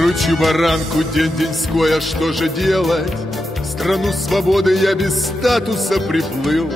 Кручу баранку день-деньской, а что же делать? В страну свободы я без статуса приплыл.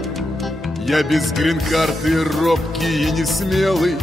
Я без грин-карты робкий и не смелый.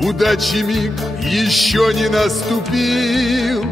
Удачи миг еще не наступил.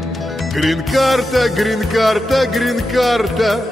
Грин-карта, грин-карта, грин-карта.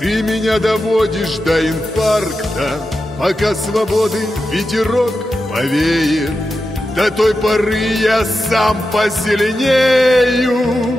Ты меня доводишь до инфаркта Пока свободы ветерок повеет До той поры я сам позеленею.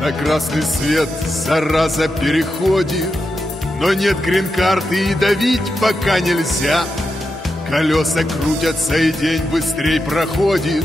На красный свет зараза переходит Но нет грин-карты и давить пока нельзя. Колеса крутятся и день быстрей проходит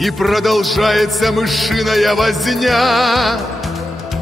И продолжается мышиная возня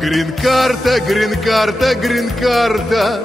Грин-карта, грин-карта, грин-карта.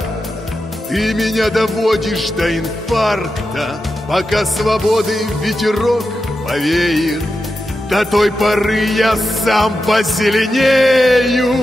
Ты меня доводишь до инфаркта Пока свободы ветерок повеет. До той поры я сам позеленею.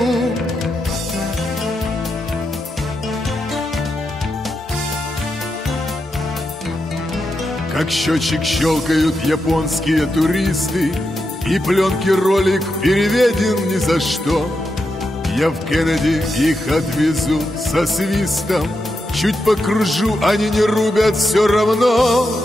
Как счетчик щелкают японские туристы И пленки ролик переведен ни за что Я в Кеннеди их отвезу со свистом. Чуть покружу, они не рубят все равно.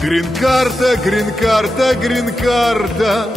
Грин-карта, грин-карта, грин-карта.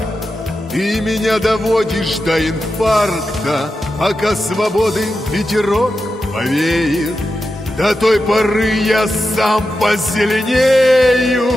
Ты меня доводишь до инфаркта Пока свободы ветерок повеет. До той поры я сам позеленею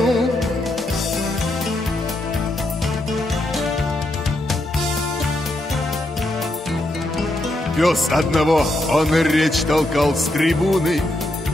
Пес одного, он речь толкал с трибуны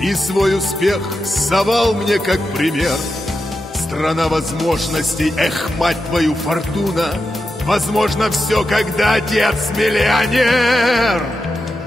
И свой успех совал мне как пример. Страна возможностей, эх, мать твою, фортуна! Возможно все, когда отец миллионер!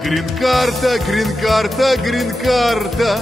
Грин-карта, грин-карта, грин-карта!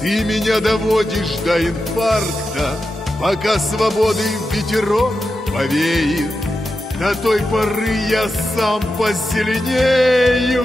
Ты меня доводишь до инфаркта Пока свободы ветерок повеет До той поры я сам позеленею.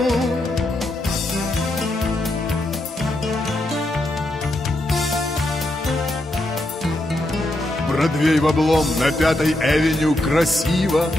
Бродвей в облом на пятой авеню красиво.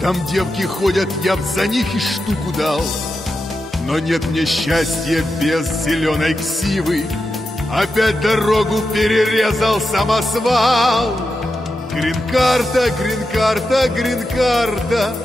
Там девки ходят, я б за них и штуку дал. Но нет мне счастья без зеленой ксивы. Опять дорогу перерезал самосвал Грин-карта, грин-карта, грин-карта.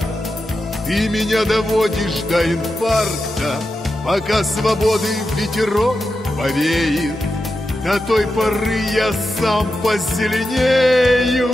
Ты меня доводишь до инфаркта Пока свободы ветерок повеет. До той поры я сам позеленею.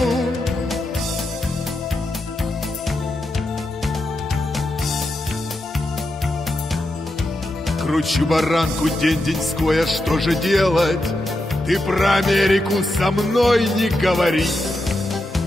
Кручу баранку день-деньской, а что же делать? Ты про Америку со мной не говори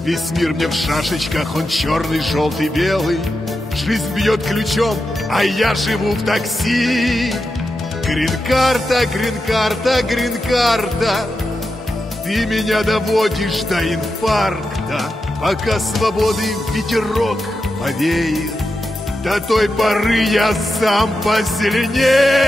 Весь мир мне в шашечках, он черный, желтый, белый Жизнь бьет ключом, а я живу в такси Грин-карта, грин-карта, грин-карта Ты меня доводишь до инфаркта Пока свободы ветерок повеет до той поры я сам позеленею.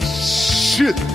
Shit.